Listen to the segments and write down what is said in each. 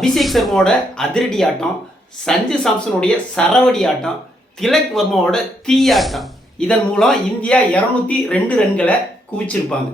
அபிஷேக் சர்மாவோட அதிரடி ஆட்டம் சஞ்சு சாம்சனுடைய சரவடி ஆட்டம் திலக் வர்மாவோட தீயாட்டம் இதன் மூலம் இந்தியா இருநூத்தி ரெண்டு ரன்களை குவிச்சிருப்பாங்க.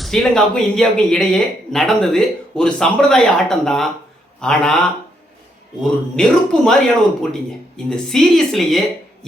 ஸ்ரீலங்காவுக்கும் இந்தியாவுக்கும் இடையே நடந்தது ஒரு சம்பிரதாய ஆட்டம் தான் ஆனால் ஒரு நெருப்பு மாதிரியான ஒரு போட்டிங்க. இந்த சீரியஸ்லேயே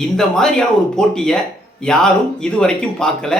இந்த மாதிரியான ஒரு போட்டியை யாரும் இதுவரைக்கும் பார்க்கல.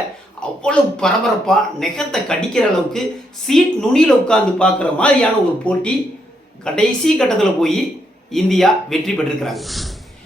அவ்வளவு பரபரப்பாக நெகத்தை கடிக்கிற அளவுக்கு சீட் நுனியில் உட்காந்து பார்க்குற மாதிரியான ஒரு போட்டி கடைசி கட்டத்தில் போய் இந்தியா வெற்றி பெற்றிருக்கிறாங்க.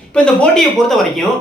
இப்போ இந்த போட்டியை பொறுத்த வரைக்கும்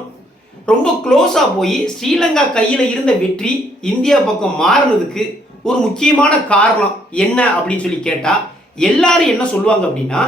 ரொம்ப க்ளோஸாக போய் ஸ்ரீலங்கா கையில் இருந்த வெற்றி இந்தியா பக்கம் மாறினதுக்கு ஒரு முக்கியமான காரணம் என்ன அப்படின்னு சொல்லி கேட்டால் எல்லாரும் என்ன சொல்லுவாங்க அப்படின்னா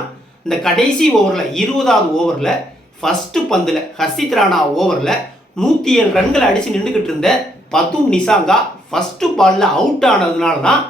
இந்த கடைசி ஓவரில் இருபதாவது ஓவரில் ஃபஸ்ட்டு பந்தில் ஹர்ஷித் ராணா ஓவரில் நூற்றி ஏழு ரன்கள் அடித்து நின்றுக்கிட்டு இருந்த பத்தும் நிசாங்கா ஃபஸ்ட்டு பாலில் அவுட் ஆனதுனால தான்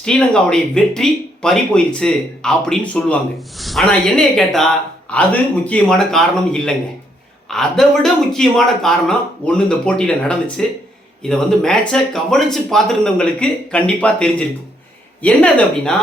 ஸ்ரீலங்காவுடைய வெற்றி பறி போயிடுச்சு அப்படின்னு சொல்லுவாங்க. ஆனால் என்னைய கேட்டால் அது முக்கியமான காரணம் இல்லைங்க. அதை விட முக்கியமான காரணம் ஒன்று இந்த போட்டியில் நடந்துச்சு. இதை வந்து மேட்சை கவனித்து பார்த்துருந்தவங்களுக்கு கண்டிப்பாக தெரிஞ்சிருக்கும். என்னது அப்படின்னா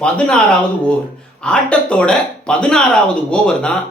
பதினாறாவது ஓவர். ஆட்டத்தோட பதினாறாவது ஓவர் தான்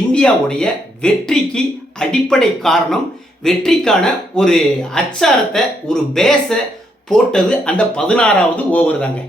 இந்தியாவுடைய வெற்றிக்கு அடிப்படை காரணம். வெற்றிக்கான ஒரு அச்சாரத்தை ஒரு பேஸை போட்டது அந்த பதினாறாவது ஓவர் தாங்க.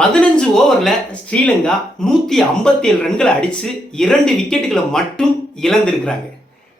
பதினஞ்சு ஓவரில் ஸ்ரீலங்கா நூற்றி ஐம்பத்தேழு ரன்களை அடித்து இரண்டு விக்கெட்டுகளை மட்டும் இழந்திருக்கிறாங்க.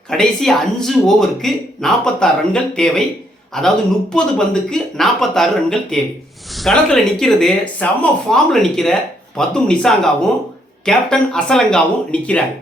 கடைசி அஞ்சு ஓவருக்கு நாற்பத்தாறு ரன்கள் தேவை. அதாவது முப்பது பந்துக்கு நாற்பத்தாறு ரன்கள் தேவை. களத்தில் நிற்கிறது செம்ம ஃபார்மில் நிற்கிற பத்தும் நிசாங்காவும் கேப்டன் அசலங்காவும் நிற்கிறாங்க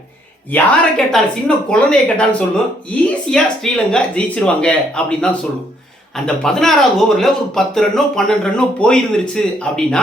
யாரை கேட்டாலும் சின்ன குழந்தைய கேட்டாலும் சொல்லும் ஈஸியாக ஸ்ரீலங்கா ஜெயிச்சிருவாங்க அப்படின்னு தான் சொல்லும். அந்த பதினாறாவது ஓவரில் ஒரு பத்து ரன்னோ பன்னெண்டு ரன்னோ போயிருந்துருச்சு அப்படின்னா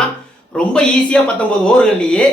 ரொம்ப ஈஸியாக பத்தொன்பது ஓவர்கள்லேயே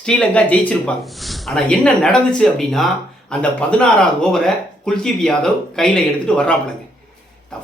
ஸ்ரீலங்கா ஜெயிச்சிருப்பாங்க. ஆனால் என்ன நடந்துச்சு அப்படின்னா அந்த பதினாறாவது ஓவரை குல்தீப் யாதவ் கையில் எடுத்துகிட்டு வர்றாப்புலங்க.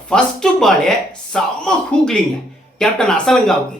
ஃபஸ்ட்டு பாலே செம்ம ஹூக்லிங்க கேப்டன் அசலங்காவுக்கு.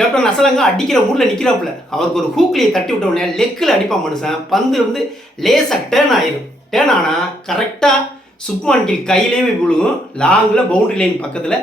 கேப்டன் அசலங்கா அடிக்கிற மூடில் நிற்கிறாப்புல அவருக்கு ஒரு ஹூக்லியை தட்டி விட்ட உடனே லெக்கில் அடிப்பான் மனுஷன். பந்து வந்து லேசாக டேர்ன் ஆயிரும். டேர்ன் ஆனால் கரெக்டாக சுப்மான் கில் கையிலே விழுகும். லாங்கில் பவுண்டரி லைன் பக்கத்தில்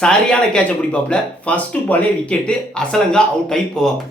சரியான கேட்சை பிடிப்பாப்புல. ஃபஸ்ட்டு பாலே விக்கெட்டு அசலங்கா அவுட் ஆகி போவாப்பு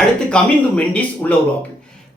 அடுத்து கமிந்து மெண்டிஸ் உள்ளே வருவாப்பு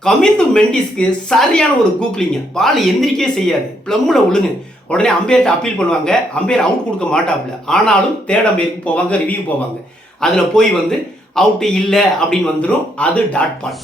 கமிந்து மெண்டிஸ்க்கு சரியான ஒரு கூக்லிங்க பால் எந்திரிக்கவே செய்யாது. ப்ளம்மில் விழுங்க உடனே அம்பேர்ட்ட அப்பீல் பண்ணுவாங்க. அம்பேர் அவுட் கொடுக்க மாட்டாப்புல. ஆனாலும் தேர்ட் அம்பேருக்கு போவாங்க ரிவ்யூ போவாங்க. அதில் போய் வந்து அவுட்டு இல்லை அப்படின்னு வந்துடும் அது டாட் பால்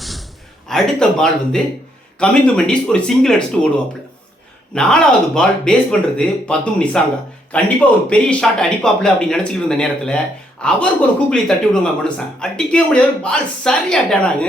அடுத்த பால் வந்து கமிந்து மெண்டிஸ் ஒரு சிங்கிள் அடிச்சுட்டு ஓடுவாப்புல. நாலாவது பால் பேஸ் பண்ணுறது பத்தும் நிசாங்கா. கண்டிப்பாக ஒரு பெரிய ஷாட் அடிப்பாப்புல அப்படின்னு நினச்சிக்கிட்டு இருந்த நேரத்தில் அவருக்கு ஒரு கூக்குலி தட்டி விடுவாங்க மனுஷன். அடிக்கவே முடியாது. பால் சரியாட்டானாங்க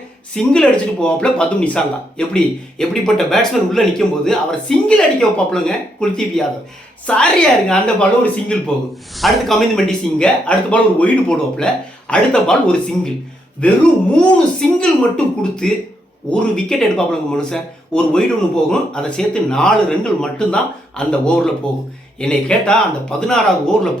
சிங்கிள் அடிச்சுட்டு போவாப்புல பதும் நிசாங்கா. எப்படி? எப்படிப்பட்ட பேட்ஸ்மேன் உள்ளே நிற்கும் போது அவரை சிங்கிள் அடிக்க வைப்பாப்புலங்க குல்தீப் யாதவ். சாரியா இருங்க அந்த பால் ஒரு சிங்கிள் போகும். அடுத்து கமிந்து மெண்டிஸ் அடுத்த பால் ஒரு ஒயிடு போடுவாப்புல அடுத்த பால் ஒரு சிங்கிள் வெறும் மூணு சிங்கிள் மட்டும் கொடுத்து ஒரு விக்கெட் எடுப்பாப்புலங்க மனுஷன். ஒரு ஒயிடு ஒன்று போகும் அதை சேர்த்து நாலு ரன்கள் மட்டும்தான் அந்த ஓவரில் போகும். என்னை கேட்டால் அந்த பதினாறாவது ஓவரில்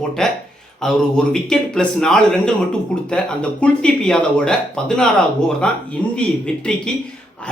போட்ட அவர் ஒரு விக்கெட் ப்ளஸ் நாலு ரன்கள் மட்டும் கொடுத்த அந்த குல்தீப் யாதவோட பதினாறாவது ஓவர் தான் இந்திய வெற்றிக்கு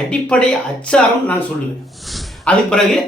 அடிப்படை அச்சாரம் நான் சொல்லுவேன். அதுக்கு பிறகு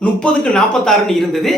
முப்பதுக்கு நாற்பத்தாறுன்னு இருந்தது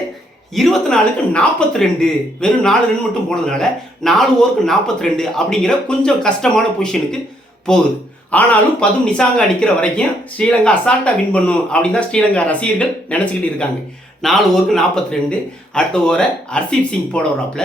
இருபத்தி நாலுக்கு நாற்பத்தி ரெண்டு வெறும் நாலு ரன் மட்டும் போனதுனால நாலு ஓவருக்கு நாற்பத்தி ரெண்டு அப்படிங்கிற கொஞ்சம் கஷ்டமான பொசிஷனுக்கு போகுது. ஆனாலும் பதும் நிசாங்க அடிக்கிற வரைக்கும் ஸ்ரீலங்கா அசால்ட்டாக வின் பண்ணும் அப்படின்னு தான் ஸ்ரீலங்கா ரசிகர்கள் நினச்சிக்கிட்டு இருக்காங்க. நாலு ஓவருக்கு நாற்பத்தி ரெண்டு அடுத்த ஓவரை ஹர்ஷீப் சிங் போட வராப்புல.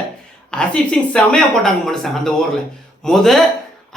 ஹர்ஷீப் சிங் செமையாக போட்டாங்க மனுஷன் அந்த ஓவரில். முத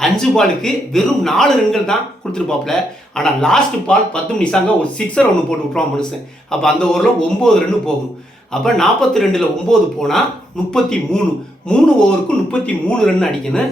அஞ்சு பாலுக்கு வெறும் நாலு ரன்கள் தான் கொடுத்துருப்பாப்புல. ஆனால் லாஸ்ட் பால் பத்து மணி சாங்க ஒரு சிக்ஸர் ஒன்று போட்டு விட்ருவான் மனுஷன். அப்போ அந்த ஓவரில் ஒம்பது ரன்னு போகும். அப்போ நாற்பத்தி ரெண்டில் ஒம்பது போனால் முப்பத்தி மூணு மூணு ஓவருக்கு முப்பத்தி மூணு ரன் அடிக்கணும்.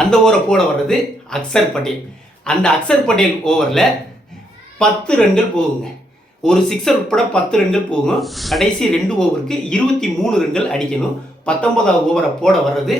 அந்த ஓவரை போட வர்றது அக்சர் பட்டேல். அந்த அக்சர் பட்டேல் ஓவரில் பத்து ரன்கள் போகுங்க. ஒரு சிக்ஸர் உட்பட பத்து ரன்கள் போகும். கடைசி ரெண்டு ஓவருக்கு இருபத்தி மூணு ரன்கள் அடிக்கணும். பத்தொன்பதாவது ஓவரை போட வர்றது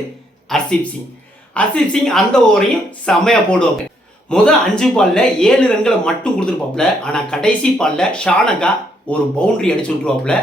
அர்ஷிப் சிங். அர்ஷிப் சிங் அந்த ஓவரையும் செமையாக போடுவாங்க. முதல் அஞ்சு பால்ல ஏழு ரன்களை மட்டும் கொடுத்துருப்பாப்புல. ஆனால் கடைசி பால்ல ஷானகா ஒரு பவுண்டரி அடிச்சு விட்ருவாப்புல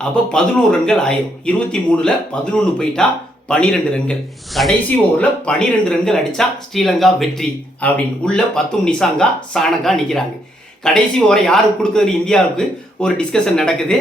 அப்போ பதினோரு ரன்கள் ஆயிரும். இருபத்தி மூணில் பதினொன்று போயிட்டா பனிரெண்டு ரன்கள். கடைசி ஓவரில் பனிரெண்டு ரன்கள் அடித்தா ஸ்ரீலங்கா வெற்றி அப்படின்னு. உள்ள பத்தும் நிசாங்கா சானகா நிற்கிறாங்க கடைசி ஓவரை யாருக்கு கொடுக்குறது? இந்தியாவுக்கு ஒரு டிஸ்கஷன் நடக்குது.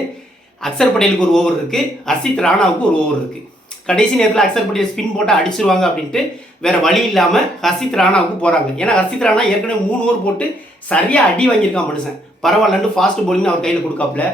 அக்சர் பட்டேலுக்கு ஒரு ஓவர் இருக்கு அசித் ராணாவுக்கு ஒரு ஓவர் இருக்கு. கடைசி நேரத்தில் அக்சர் பட்டேல் ஸ்பின் போட்டால் அடிச்சிருவாங்க அப்படின்ட்டு வேற வழி இல்லாமல் ஹசித் ராணாவுக்கு போகிறாங்க ஏன்னா ஹசித் ராணா ஏற்கனவே மூணு ஓவர் போட்டு சரியாக அடி வாங்கியிருக்கான் மனுஷன். பரவாயில்லன்னு ஃபாஸ்ட் போலிங் அவர் கையில் கொடுக்காப்புல.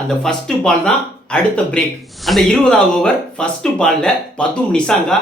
அந்த ஃபர்ஸ்ட் பால் தான் அடுத்த பிரேக் அந்த இருபதாவது ஓவர் ஃபர்ஸ்ட் பால்ல பதும் நிசாங்கா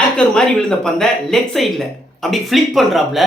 ஆக்கர் மாதிரி விழுந்த பந்தை லெக் சைடில் அப்படி ஃப்ளிக் பண்ணுறாப்புல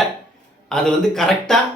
அது வந்து கரெக்டாக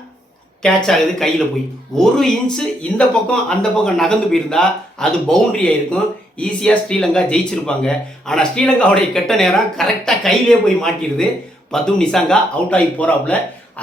கேட்ச் ஆகுது கையில் போய். ஒரு இன்ச்சு இந்த பக்கம் அந்த பக்கம் நகர்ந்து போயிருந்தா அது பவுண்டரி ஆகிருக்கும் ஈஸியாக ஸ்ரீலங்கா ஜெயிச்சிருப்பாங்க. ஆனால் ஸ்ரீலங்காவுடைய கெட்ட நேரம் கரெக்டாக கையிலே போய் மாட்டிடுது பத்து நிசாங்கா அவுட் ஆகி போகிறாப்புல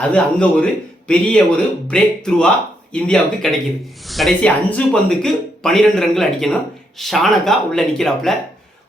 அது அங்கே ஒரு பெரிய ஒரு பிரேக் த்ரூவாக இந்தியாவுக்கு கிடைக்கிது. கடைசி அஞ்சு பந்துக்கு பன்னிரெண்டு ரன்கள் அடிக்கணும். ஷானகா உள்ளே நிற்கிறாப்புல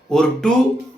ஒரு டூ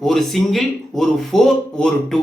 ஒரு சிங்கிள் ஒரு ஃபோர் ஒரு டூ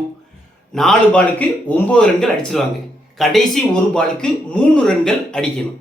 நாலு பாலுக்கு ஒம்பது ரன்கள் அடிச்சிருவாங்க. கடைசி ஒரு பாலுக்கு மூணு ரன்கள் அடிக்கணும்.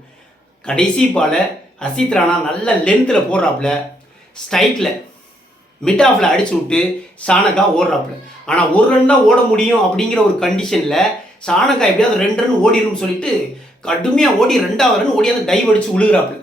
கடைசி பாலை அசித் ராணா நல்ல லென்த்தில் போடுறாப்புல ஸ்ட்ரைட்டில் மிட் ஆஃபில் அடிச்சு விட்டு சாணக்கா ஓடுறாப்புல. ஆனால் ஒரு ரன் தான் ஓட முடியும் அப்படிங்கிற ஒரு கண்டிஷனில் சாணக்கா எப்படியாவது ரெண்டு ரன் ஓடிடும் சொல்லிட்டு கடுமையாக ஓடி ரெண்டாவது ரன் ஓடியாந்து டைவ் அடிச்சு விழுகிறாப்புல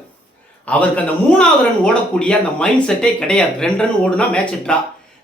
அவருக்கு அந்த மூணாவது ரன் ஓடக்கூடிய அந்த மைண்ட் செட்டே கிடையாது. ரெண்டு ரன் ஓடுனா மேட்ச் எட்ரா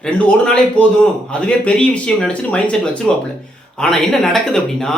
ரெண்டு ஓடுனாலே போதும். அதுவே பெரிய விஷயம் நினச்சிட்டு மைண்ட் செட் வச்சிருவாப்புல. ஆனால் என்ன நடக்குது அப்படின்னா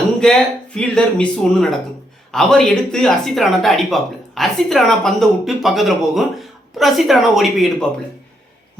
அங்கே ஃபீல்டர் மிஸ் ஒன்று நடக்கும். அவர் எடுத்து அர்ஷித் ராணாத்தை அடிப்பாப்புல. அர்ஷித் ராணா பந்தை விட்டு பக்கத்தில் போகும். அப்புறம் அர்ஷித் ராணா ஓடி போய் எடுப்பாப்புல.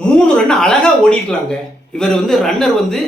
மூணு ரன் அழகாக ஓடி இருக்கலாங்க இவர் வந்து ரன்னர் வந்து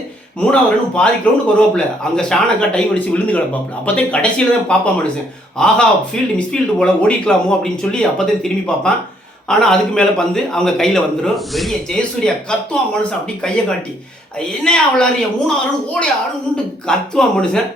மூணாவது ரன் பாதி கிரவுண்டுக்கு வருவாப்புல. அங்கே ஷானக்கா டைம் அடிச்சு விழுந்து கிடப்பாப்புல. அப்போதான் கடைசியில் தான் பார்ப்பான் மனுஷன். ஆஹா ஃபீல்டு மிஸ்ஃபீல்டு போல ஓடிக்கலாமோ அப்படின்னு சொல்லி அப்போதான் திரும்பி பார்ப்பான் ஆனால் அதுக்கு மேலே பந்து அவங்க கையில் வந்துடும் வெளியே ஜெயசூர்யா கத்துவான் மனுஷன். அப்படி கையை காட்டி என்ன அவளாரிய மூணாவது ரன் ஓடி ஆடுன்னு கத்துவான் மனுஷன்.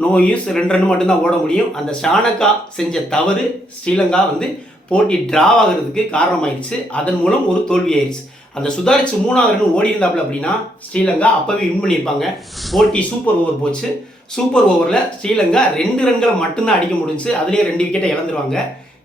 நோ யூஸ் ரெண்டு ரன் மட்டும்தான் ஓட முடியும். அந்த ஷானக்கா செஞ்ச தவறு ஸ்ரீலங்கா வந்து போட்டி டிராவ் ஆகிறதுக்கு காரணமாயிடுச்சு அதன் மூலம் ஒரு தோல்வி ஆயிடுச்சு அந்த சுதாரிச்சு மூணாவது ரன் ஓடி இருந்தாப்புல அப்படின்னா ஸ்ரீலங்கா அப்பவே வின் பண்ணியிருப்பாங்க. போட்டி சூப்பர் ஓவர் போச்சு. சூப்பர் ஓவரில் ஸ்ரீலங்கா ரெண்டு ரன்களை மட்டும்தான் அடிக்க முடிஞ்சு அதுலேயே ரெண்டு விக்கெட்டை இழந்துருவாங்க.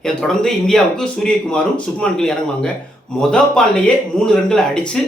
இதை தொடர்ந்து இந்தியாவுக்கு சூரியகுமாரும் சுக்மான்கள் இறங்குவாங்க. மொத பால்லையே மூணு ரன்களை அடித்து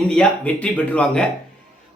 இந்தியா வெற்றி பெற்றுருவாங்க.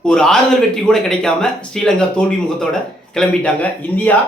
ஒரு ஆறுதல் வெற்றி கூட கிடைக்காம ஸ்ரீலங்கா தோல்வி முகத்தோட கிளம்பிட்டாங்க. இந்தியா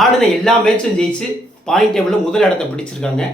ஆடின எல்லா மேட்சும் ஜெயிச்சு பாயிண்ட் டேபிளில் முதல் இடத்தை பிடிச்சிருக்காங்க.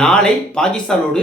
நாளை பாகிஸ்தானோடு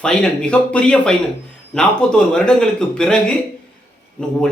ஃபைனல் மிகப்பெரிய ஃபைனல் நாற்பத்தோரு வருடங்களுக்கு பிறகு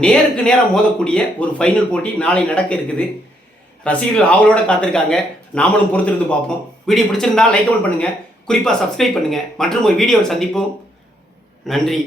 நேருக்கு நேரம் மோதக்கூடிய ஒரு ஃபைனல் போட்டி நாளை நடக்க இருக்குது. ரசிகர்கள் ஆவலோட காத்திருக்காங்க. நாமளும் பொறுத்திருந்து பார்ப்போம். வீடியோ பிடிச்சிருந்தா லைக் கமெண்ட் பண்ணுங்கள் குறிப்பாக சப்ஸ்கிரைப் பண்ணுங்கள் மற்றும் ஒரு வீடியோவை சந்திப்போம். நன்றி.